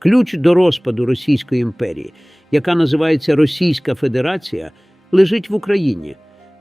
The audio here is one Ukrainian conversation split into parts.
Ключ до розпаду Російської імперії, яка називається Російська Федерація, лежить в Україні.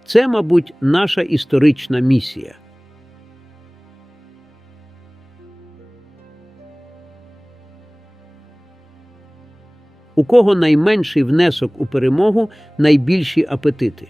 Це, мабуть, наша історична місія. У кого найменший внесок у перемогу, найбільші апетити.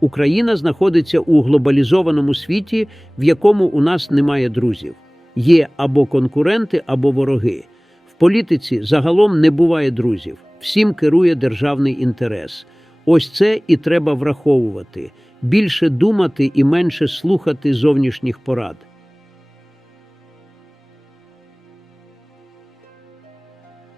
Україна знаходиться у глобалізованому світі, в якому у нас немає друзів. Є або конкуренти, або вороги. В політиці загалом не буває друзів. Всім керує державний інтерес. Ось це і треба враховувати: більше думати і менше слухати зовнішніх порад.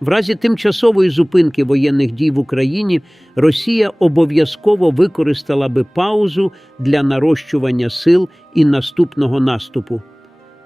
В разі тимчасової зупинки воєнних дій в Україні Росія обов'язково використала би паузу для нарощування сил і наступного наступу.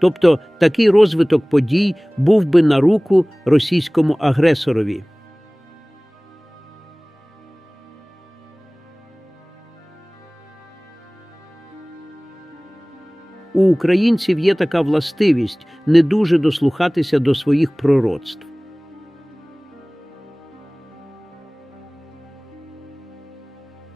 Тобто такий розвиток подій був би на руку російському агресорові. У українців є така властивість не дуже дослухатися до своїх пророцтв.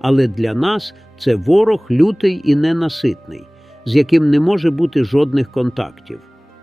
Але для нас це ворог лютий і ненаситний, з яким не може бути жодних контактів,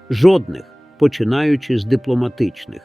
жодних, починаючи з дипломатичних.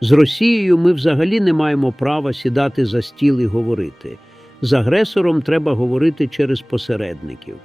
З Росією ми взагалі не маємо права сідати за стіл і говорити. З агресором треба говорити через посередників.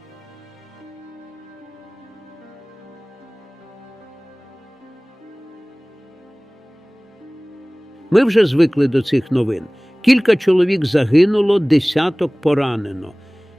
Ми вже звикли до цих новин. Кілька чоловік загинуло, десяток поранено.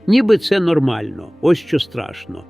Ніби це нормально, ось що страшно.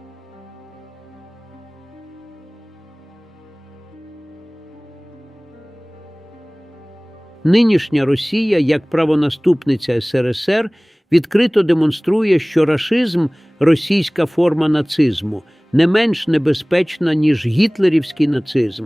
Нинішня Росія, як правонаступниця СРСР, відкрито демонструє, що рашизм російська форма нацизму не менш небезпечна, ніж гітлерівський нацизм.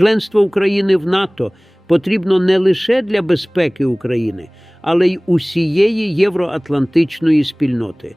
Членство України в НАТО потрібно не лише для безпеки України, але й усієї євроатлантичної спільноти.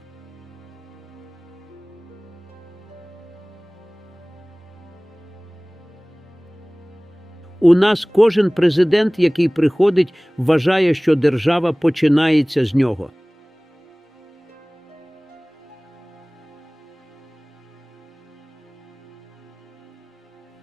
У нас кожен президент, який приходить, вважає, що держава починається з нього.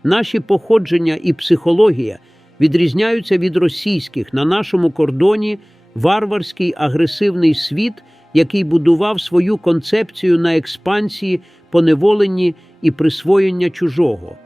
Наші походження і психологія відрізняються від російських на нашому кордоні варварський агресивний світ, який будував свою концепцію на експансії, поневоленні і присвоєння чужого.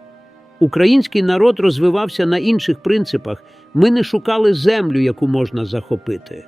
Український народ розвивався на інших принципах. Ми не шукали землю, яку можна захопити.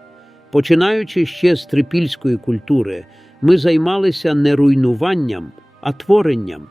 Починаючи ще з трипільської культури, ми займалися не руйнуванням, а творенням.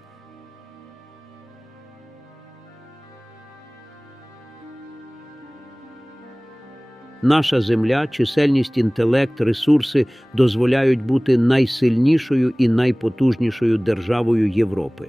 Наша земля, чисельність, інтелект, ресурси дозволяють бути найсильнішою і найпотужнішою державою Європи.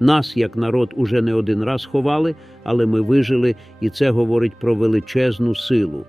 Нас, як народ, уже не один раз ховали, але ми вижили, і це говорить про величезну силу.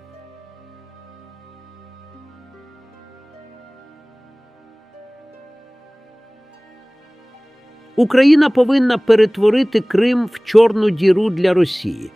Україна повинна перетворити Крим в чорну діру для Росії.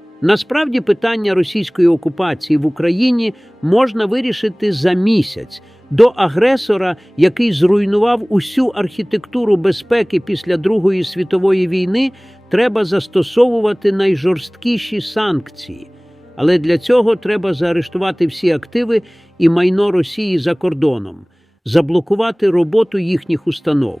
Насправді питання російської окупації в Україні можна вирішити за місяць до агресора, який зруйнував усю архітектуру безпеки після Другої світової війни, треба застосовувати найжорсткіші санкції. Але для цього треба заарештувати всі активи і майно Росії за кордоном, заблокувати роботу їхніх установ.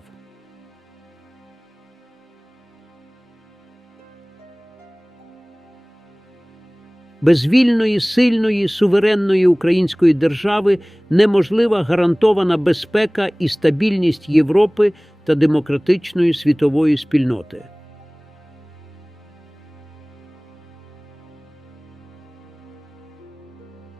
Без вільної, сильної, суверенної української держави неможлива гарантована безпека і стабільність Європи та демократичної світової спільноти.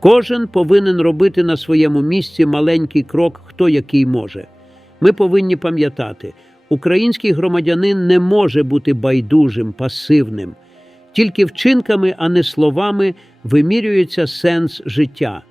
Кожен повинен робити на своєму місці маленький крок, хто який може. Ми повинні пам'ятати, український громадянин не може бути байдужим, пасивним. Тільки вчинками, а не словами, вимірюється сенс життя.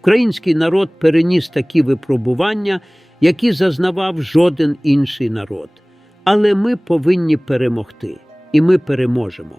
Український народ переніс такі випробування, які зазнавав жоден інший народ. Але ми повинні перемогти, і ми переможемо.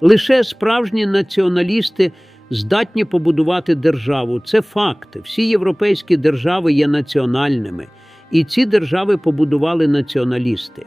Лише справжні націоналісти здатні побудувати державу. Це факт. Всі європейські держави є національними, і ці держави побудували націоналісти.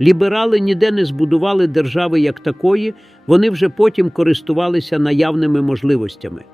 Ліберали ніде не збудували держави як такої, вони вже потім користувалися наявними можливостями.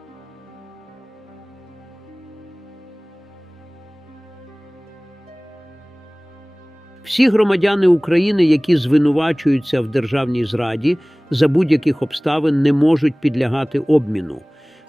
Всі громадяни України, які звинувачуються в державній зраді, за будь-яких обставин не можуть підлягати обміну.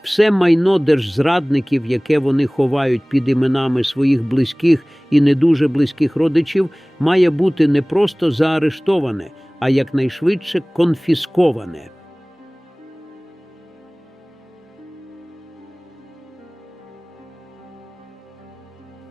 Все майно держзрадників, яке вони ховають під іменами своїх близьких і не дуже близьких родичів, має бути не просто заарештоване, а якнайшвидше конфісковане.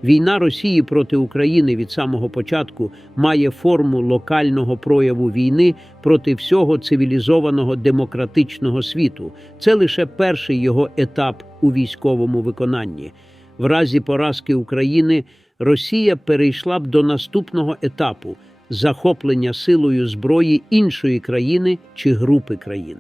Війна Росії проти України від самого початку має форму локального прояву війни проти всього цивілізованого демократичного світу. Це лише перший його етап у військовому виконанні. В разі поразки України Росія перейшла б до наступного етапу захоплення силою зброї іншої країни чи групи країн.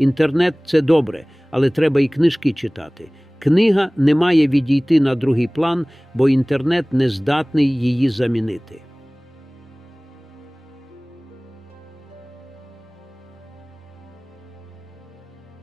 Інтернет це добре, але треба і книжки читати. Книга не має відійти на другий план, бо інтернет не здатний її замінити.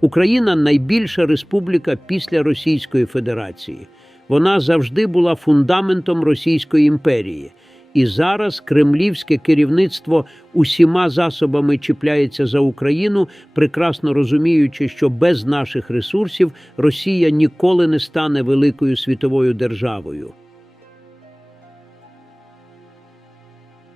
Україна найбільша республіка після Російської Федерації. Вона завжди була фундаментом Російської імперії. І зараз кремлівське керівництво усіма засобами чіпляється за Україну, прекрасно розуміючи, що без наших ресурсів Росія ніколи не стане великою світовою державою.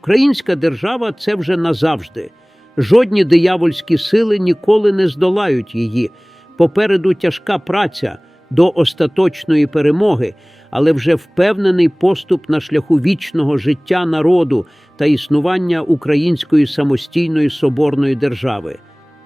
Українська держава це вже назавжди. Жодні диявольські сили ніколи не здолають її. Попереду тяжка праця до остаточної перемоги, але вже впевнений поступ на шляху вічного життя народу та існування української самостійної соборної держави.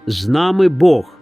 З нами Бог.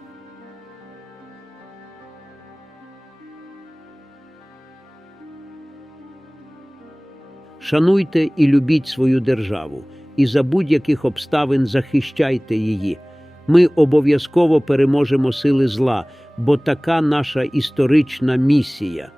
Шануйте і любіть свою державу, і за будь-яких обставин захищайте її. Ми обов'язково переможемо сили зла, бо така наша історична місія.